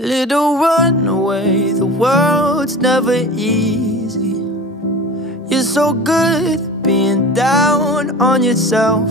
Little runaway, the world's never easy. You're so good at being down on yourself.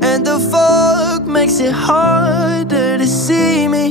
And the fog makes it harder to see me.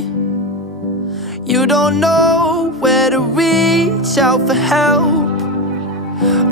You don't know where to reach out for help.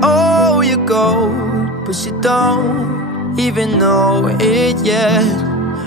Oh, you're gold, but you don't even know it yet.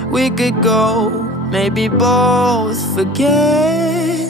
We could go, maybe both forget.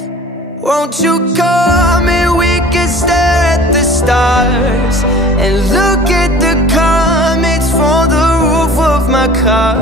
Won't you come and we can stare at the stars and look at the comets from the roof of my car?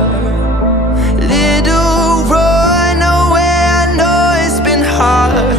Little runaway, I know it's been hard.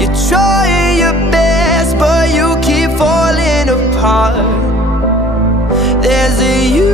You're trying your best, but you keep falling apart. There's a universe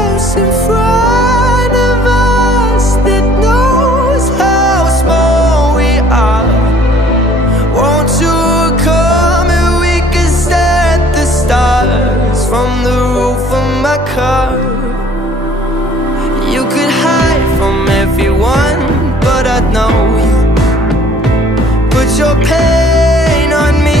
Put your pain on me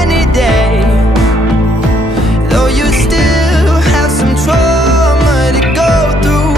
any day. Though you still have some trauma to go through,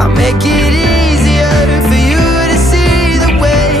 I'll make it easier for you to see the way.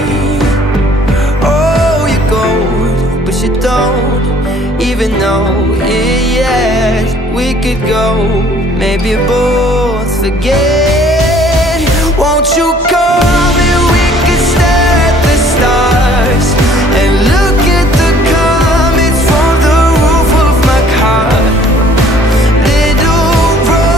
Oh, you go, but you don't even know it yet. We could go, maybe both forget.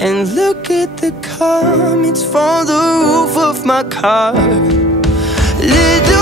And look at the comments from the roof of my car. Little